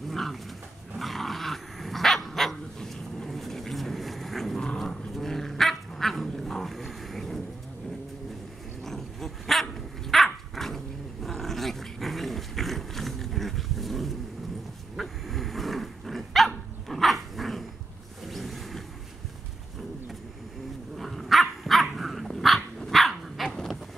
Ha ha ha!